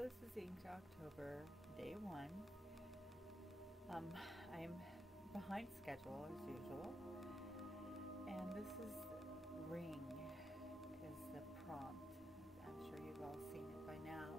This is Inktober, day one. Um, I'm behind schedule as usual. And this is Ring is the prompt. I'm sure you've all seen it by now.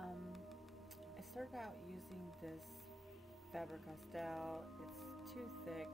Um, I started out using this Faber-Castell. It's too thick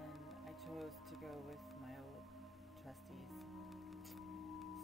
and I chose to go with my old trustees.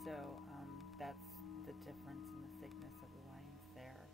So um, that's the difference in the thickness of the lines there.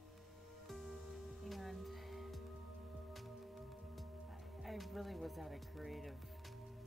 And I, I really was at a creative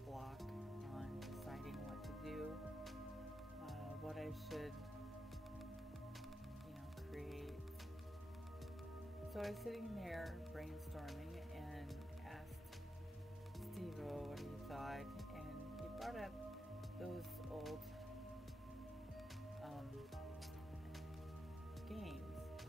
block on deciding what to do, uh, what I should, you know, create. So I was sitting there brainstorming and asked Steve what he thought,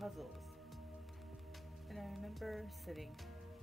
puzzles. And I remember sitting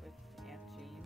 with Aunt Jean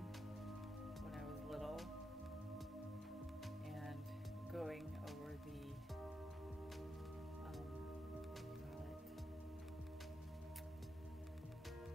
when I was little and going over the, um?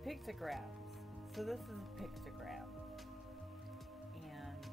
Pictograms. So this is a pictogram. And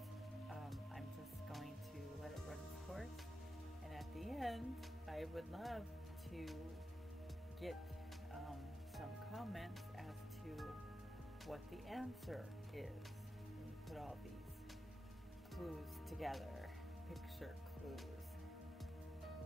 um, I'm just going to let it run its course. And at the end, I would love to get comments as to what the answer is. When you put all these clues together, picture clues.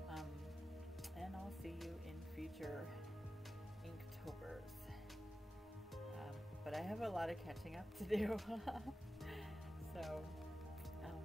Um, and I'll see you in future Inktober's. Um, but I have a lot of catching up to do. so um,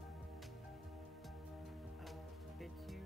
I'll bid you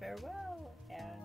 farewell and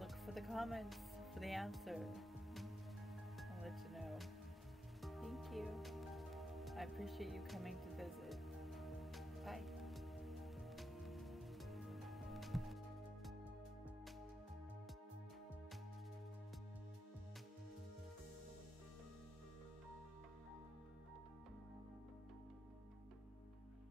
look for the comments for the answer. Know. Thank you. I appreciate you coming to visit.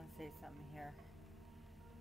Want to say something here.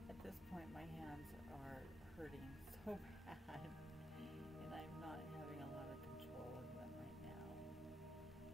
At this point, my hands are hurting so bad, and I'm not having a lot of control of them right now.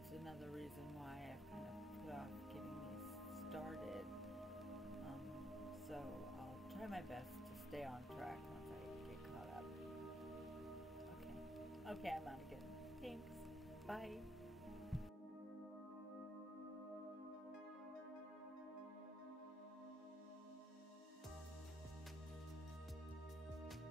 It's another reason why I've kind of put off getting these started. Um, so I'll try my best to stay on track once I get caught up. Okay. Okay, I'm out again. Thanks. Bye.